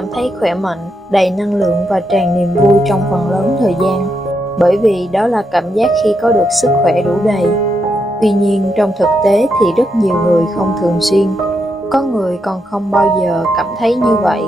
cảm thấy khỏe mạnh, đầy năng lượng và tràn niềm vui trong phần lớn thời gian. Bởi vì đó là cảm giác khi có được sức khỏe đủ đầy. Tuy nhiên trong thực tế thì rất nhiều người không thường xuyên, có người còn không bao giờ cảm thấy như vậy.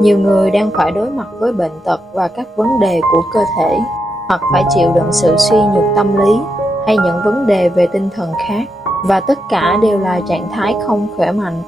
Nhiều người đang phải đối mặt với bệnh tật và các vấn đề của cơ thể, hoặc phải chịu đựng sự suy nhược tâm lý hay những vấn đề về tinh thần khác và tất cả đều là trạng thái không khỏe mạnh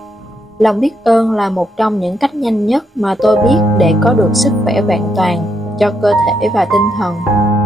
lòng biết ơn là một trong những cách nhanh nhất mà tôi biết để có được sức khỏe vẹn toàn cho cơ thể và tinh thần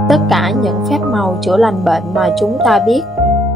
tất cả những phép màu chữa lành bệnh mà chúng ta biết,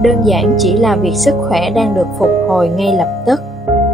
đơn giản chỉ là việc sức khỏe đang được phục hồi ngay lập tức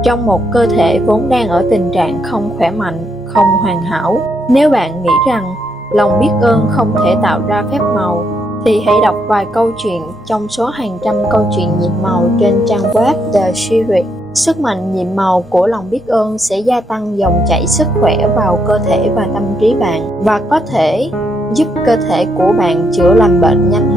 trong một cơ thể vốn đang ở tình trạng không khỏe mạnh, không hoàn hảo, nếu bạn nghĩ rằng lòng biết ơn không thể tạo ra phép màu, thì hãy đọc vài câu chuyện trong số hàng trăm câu chuyện nhịp màu trên trang web The Secret. Sức mạnh, nhiệm màu của lòng biết ơn sẽ gia tăng dòng chảy sức khỏe vào cơ thể và tâm trí bạn và có thể giúp cơ thể của bạn chữa lành bệnh nhanh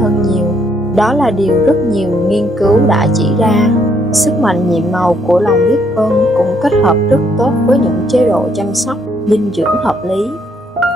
hơn nhiều. Đó là điều rất nhiều nghiên cứu đã chỉ ra. Sức mạnh, nhiệm màu của lòng biết ơn cũng kết hợp rất tốt với những chế độ chăm sóc, dinh dưỡng hợp lý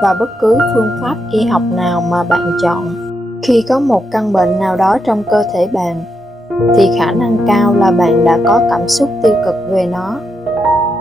và bất cứ phương pháp y học nào mà bạn chọn khi có một căn bệnh nào đó trong cơ thể bạn thì khả năng cao là bạn đã có cảm xúc tiêu cực về nó.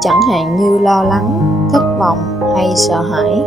Chẳng hạn như lo lắng, thất vọng hay sợ hãi.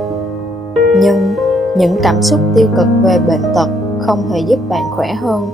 Nhưng những cảm xúc tiêu cực về bệnh tật không hề giúp bạn khỏe hơn.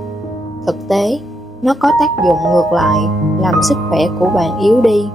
Thực tế, nó có tác dụng ngược lại, làm sức khỏe của bạn yếu đi.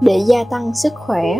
Để gia tăng sức khỏe,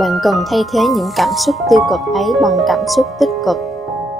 bạn cần thay thế những cảm xúc tiêu cực ấy bằng cảm xúc tích cực.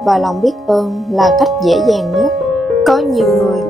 Và lòng biết ơn là cách dễ dàng nhất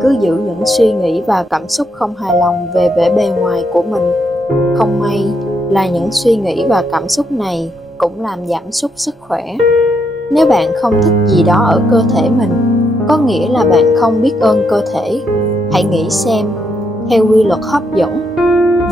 cứ giữ những suy nghĩ và cảm xúc không hài lòng về vẻ bề ngoài của mình. Không may là những suy nghĩ và cảm xúc này cũng làm giảm sút sức khỏe. Nếu bạn không thích gì đó ở cơ thể mình, có nghĩa là bạn không biết ơn cơ thể. Hãy nghĩ xem, theo quy luật hấp dẫn,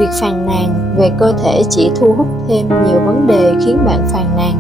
việc phàn nàn về cơ thể chỉ thu hút thêm nhiều vấn đề khiến bạn phàn nàn.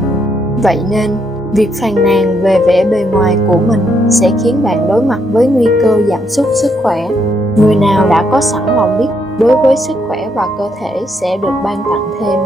Vậy nên việc phàn nàn về vẻ bề ngoài của mình sẽ khiến bạn đối mặt với nguy cơ giảm sút sức khỏe. Người nào đã có sẵn lòng biết đối với sức khỏe và cơ thể sẽ được ban tặng thêm,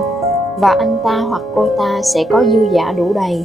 và anh ta hoặc cô ta sẽ có dư giả đủ đầy.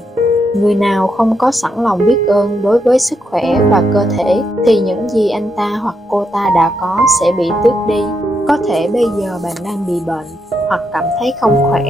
Người nào không có sẵn lòng biết ơn đối với sức khỏe và cơ thể thì những gì anh ta hoặc cô ta đã có sẽ bị tước đi. Có thể bây giờ bạn đang bị bệnh hoặc cảm thấy không khỏe,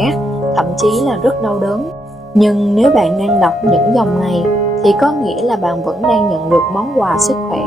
thậm chí là rất đau đớn nhưng nếu bạn đang đọc những dòng này, thì có nghĩa là bạn vẫn đang nhận được món quà sức khỏe.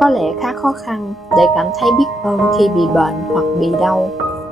Có lẽ khá khó khăn để cảm thấy biết ơn khi bị bệnh hoặc bị đau.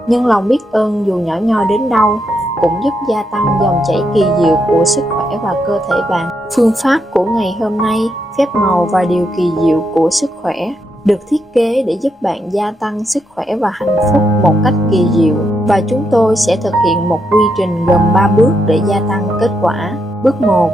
Nhưng lòng biết ơn dù nhỏ nhoi đến đâu cũng giúp gia tăng dòng chảy kỳ diệu của sức khỏe và cơ thể bạn. Phương pháp của ngày hôm nay phép màu và điều kỳ diệu của sức khỏe được thiết kế để giúp bạn gia tăng sức khỏe và hạnh phúc một cách kỳ diệu và chúng tôi sẽ thực hiện một quy trình gồm 3 bước để gia tăng kết quả. Bước 1.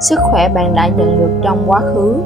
Sức khỏe bạn đã nhận được trong quá khứ.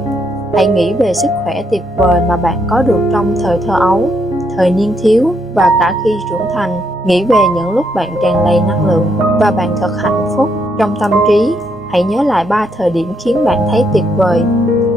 Hãy nghĩ về sức khỏe tuyệt vời mà bạn có được trong thời thơ ấu, thời niên thiếu và cả khi trưởng thành. Nghĩ về những lúc bạn tràn đầy năng lượng và bạn thật hạnh phúc trong tâm trí. Hãy nhớ lại ba thời điểm khiến bạn thấy tuyệt vời,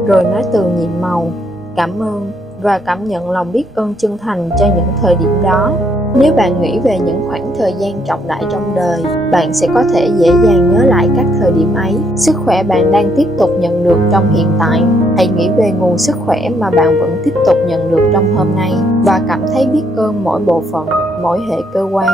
rồi nói từ nhiệm màu, cảm ơn và cảm nhận lòng biết ơn chân thành cho những thời điểm đó. Nếu bạn nghĩ về những khoảng thời gian trọng đại trong đời, bạn sẽ có thể dễ dàng nhớ lại các thời điểm ấy. Sức khỏe bạn đang tiếp tục nhận được trong hiện tại. Hãy nghĩ về nguồn sức khỏe mà bạn vẫn tiếp tục nhận được trong hôm nay và cảm thấy biết ơn mỗi bộ phận, mỗi hệ cơ quan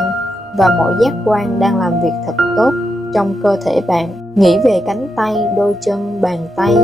và mỗi giác quan đang làm việc thật tốt trong cơ thể bạn. Nghĩ về cánh tay, đôi chân, bàn tay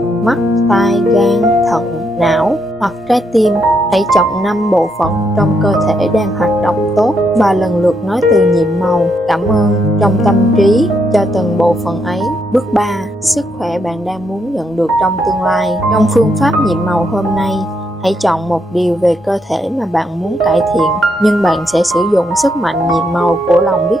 mắt, tai, gan, thận, não hoặc trái tim. Hãy chọn 5 bộ phận trong cơ thể đang hoạt động tốt. Và lần lượt nói từ nhiệm màu, cảm ơn, trong tâm trí cho từng bộ phận ấy. Bước 3 sức khỏe bạn đang muốn nhận được trong tương lai. Trong phương pháp nhiệm màu hôm nay, hãy chọn một điều về cơ thể mà bạn muốn cải thiện, nhưng bạn sẽ sử dụng sức mạnh nhiệm màu của lòng biết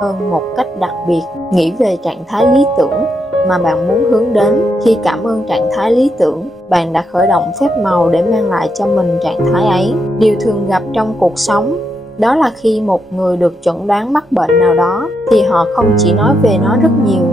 ơn một cách đặc biệt. Nghĩ về trạng thái lý tưởng mà bạn muốn hướng đến. Khi cảm ơn trạng thái lý tưởng, bạn đã khởi động phép màu để mang lại cho mình trạng thái ấy. Điều thường gặp trong cuộc sống, đó là khi một người được chẩn đoán mắc bệnh nào đó, thì họ không chỉ nói về nó rất nhiều,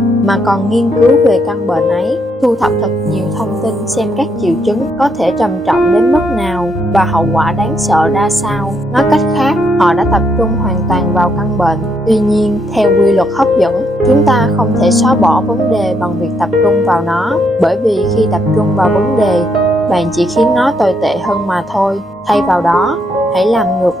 mà còn nghiên cứu về căn bệnh ấy, thu thập thật nhiều thông tin xem các triệu chứng có thể trầm trọng đến mức nào và hậu quả đáng sợ ra sao. Nói cách khác, họ đã tập trung hoàn toàn vào căn bệnh. Tuy nhiên, theo quy luật hấp dẫn chúng ta không thể xóa bỏ vấn đề bằng việc tập trung vào nó, bởi vì khi tập trung vào vấn đề, bạn chỉ khiến nó tồi tệ hơn mà thôi. Thay vào đó, hãy làm ngược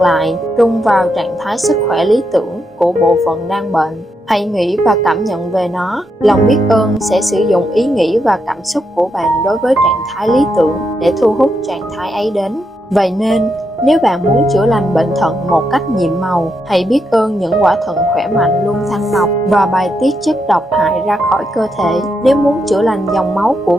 lại, trung vào trạng thái sức khỏe lý tưởng của bộ phận đang bệnh. Hãy nghĩ và cảm nhận về nó. Lòng biết ơn sẽ sử dụng ý nghĩ và cảm xúc của bạn đối với trạng thái lý tưởng để thu hút trạng thái ấy đến vậy nên nếu bạn muốn chữa lành bệnh thận một cách nhiệm màu, hãy biết ơn những quả thận khỏe mạnh luôn thanh lọc và bài tiết chất độc hại ra khỏi cơ thể. Nếu muốn chữa lành dòng máu của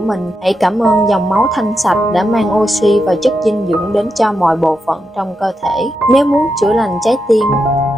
mình, hãy cảm ơn dòng máu thanh sạch đã mang oxy và chất dinh dưỡng đến cho mọi bộ phận trong cơ thể. Nếu muốn chữa lành trái tim,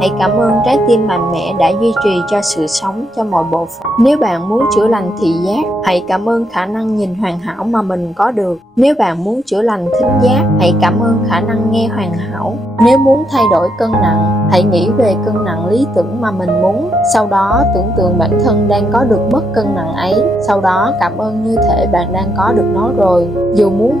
hãy cảm ơn trái tim mạnh mẽ đã duy trì cho sự sống cho mọi bộ phận. Nếu bạn muốn chữa lành thị giác, hãy cảm ơn khả năng nhìn hoàn hảo mà mình có được. Nếu bạn muốn chữa lành thính giác, hãy cảm ơn khả năng nghe hoàn hảo nếu muốn thay đổi cân nặng hãy nghĩ về cân nặng lý tưởng mà mình muốn sau đó tưởng tượng bản thân đang có được mất cân nặng ấy sau đó cảm ơn như thể bạn đang có được nó rồi dù muốn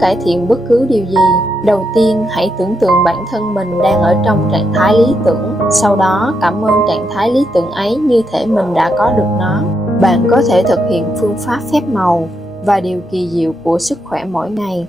cải thiện bất cứ điều gì đầu tiên, hãy tưởng tượng bản thân mình đang ở trong trạng thái lý tưởng. Sau đó, cảm ơn trạng thái lý tưởng ấy như thể mình đã có được nó. Bạn có thể thực hiện phương pháp phép màu và điều kỳ diệu của sức khỏe mỗi ngày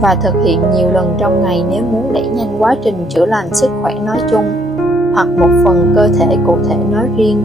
và thực hiện nhiều lần trong ngày nếu muốn đẩy nhanh quá trình chữa lành sức khỏe nói chung, hoặc một phần cơ thể cụ thể nói riêng.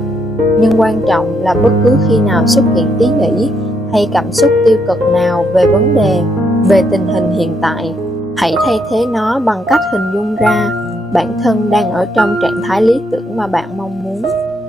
Nhưng quan trọng là bất cứ khi nào xuất hiện ý nghĩ hay cảm xúc tiêu cực nào về vấn đề, về tình hình hiện tại hãy thay thế nó bằng cách hình dung ra bản thân đang ở trong trạng thái lý tưởng mà bạn mong muốn.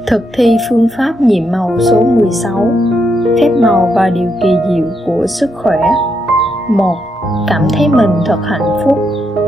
Thực thi phương pháp nhiệm màu số 16 phép màu và điều kỳ diệu của sức khỏe. 1 cảm thấy mình thật hạnh phúc.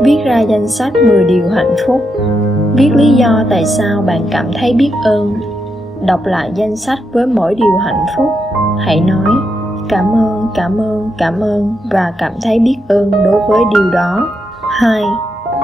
Viết ra danh sách 10 điều hạnh phúc. Viết lý do tại sao bạn cảm thấy biết ơn. Đọc lại danh sách với mỗi điều hạnh phúc. Hãy nói cảm ơn cảm ơn cảm ơn và cảm thấy biết ơn đối với điều đó. Hai,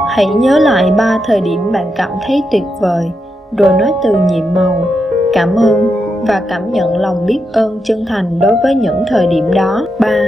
hãy nhớ lại ba thời điểm bạn cảm thấy tuyệt vời, rồi nói từ nhiệm màu, cảm ơn và cảm nhận lòng biết ơn chân thành đối với những thời điểm đó. Ba,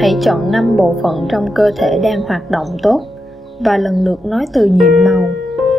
hãy chọn năm bộ phận trong cơ thể đang hoạt động tốt và lần lượt nói từ nhiệm màu,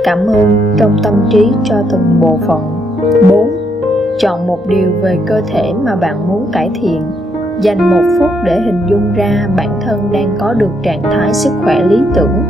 cảm ơn trong tâm trí cho từng bộ phận. 4. Chọn một điều về cơ thể mà bạn muốn cải thiện. Dành một phút để hình dung ra bản thân đang có được trạng thái sức khỏe lý tưởng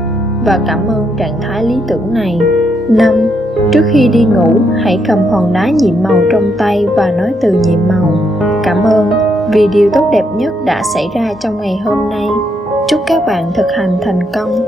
và cảm ơn trạng thái lý tưởng này. 5. Trước khi đi ngủ, hãy cầm hòn đá nhiệm màu trong tay và nói từ nhiệm màu. Cảm ơn vì điều tốt đẹp nhất đã xảy ra trong ngày hôm nay. Chúc các bạn thực hành thành công.